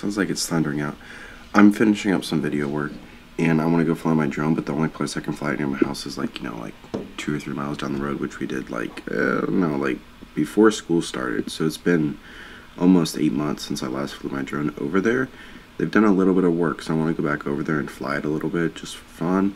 Sounds like it's thundering out. I'm finishing up some video work and I want to go fly my drone, but the only place I can fly it near my house is like, you know, like two or three miles down the road, which we did like, uh, no, like before school started. So it's been almost eight months since I last flew my drone over there. They've done a little bit of work, so I want to go back over there and fly it a little bit just for fun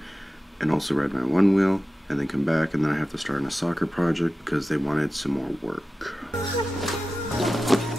and also ride my Onewheel and then come back and then I have to start on a soccer project because they wanted some more work.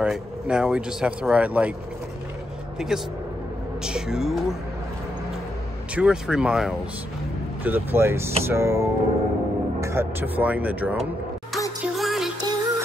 All right, now we just have to ride like, I think it's two, two or three miles to the place. So cut to flying the drone. What you wanna do,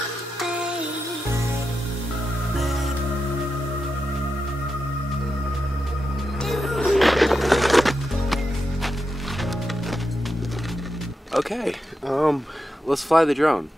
babe? Okay, um, let's fly the drone.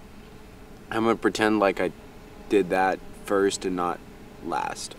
I'm gonna pretend like I did that first and not last.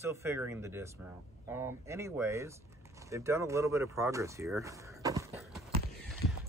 Still figuring the dismount. Um, anyways, they've done a little bit of progress here.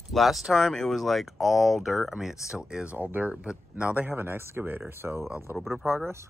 Last time it was like all dirt. I mean, it still is all dirt, but now they have an excavator, so a little bit of progress.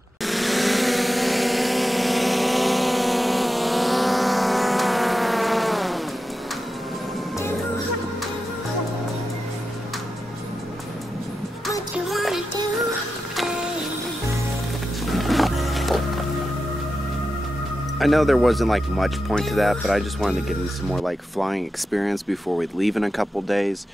I know there wasn't like much point to that, but I just wanted to get into some more like flying experience before we leave in a couple days.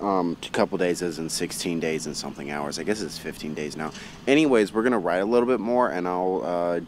Um, a couple days is in 16 days and something hours. I guess it's 15 days now. Anyways, we're gonna ride a little bit more, and I'll uh,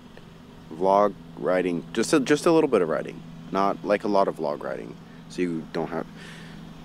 vlog riding just a, just a little bit of riding, not like a lot of vlog riding, so you don't have.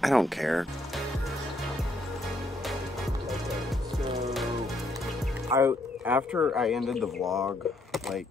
I don't care. So, I after I ended the vlog like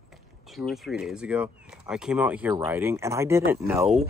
two or three days ago, I came out here riding and I didn't know.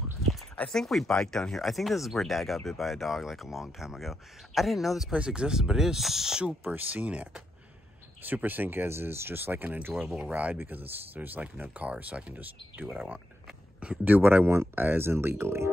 I think we biked down here. I think this is where dad got bit by a dog like a long time ago. I didn't know this place existed, but it is super scenic. Super scenic as is just like an enjoyable ride because it's there's like no car, so I can just do what I want. do what I want as in legally.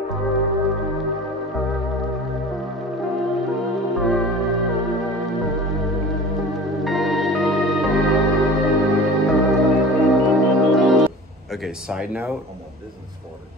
Okay, side note, I'm on business for it,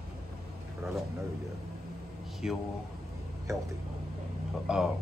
but I don't know yet. heel Healthy. Oh.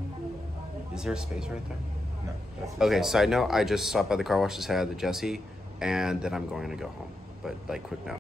Is there a space right there? No. That's Okay, how- side note, I just stopped by the car wash to say hi to Jesse, and then I'm going to go home. But, like, quick note.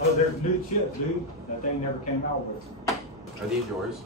Oh, there's new chips, dude. That thing never came out with. Are these yours?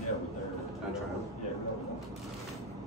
Yeah, but they're. Can I try them? Yeah.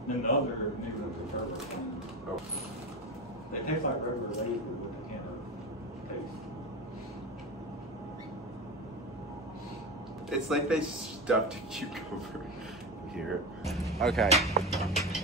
Go. Then the other new ones are turbo. Oh. They taste like regular lazy with the can of taste. It's like they stuffed a cucumber here. Okay.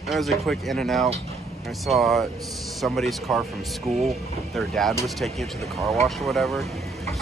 That was a quick in and out. I saw somebody's car from school. Their dad was taking it to the car wash or whatever.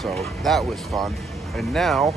So that was fun. And now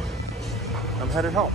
I'm headed home.